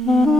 Mm-hmm.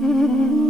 Mm-hmm.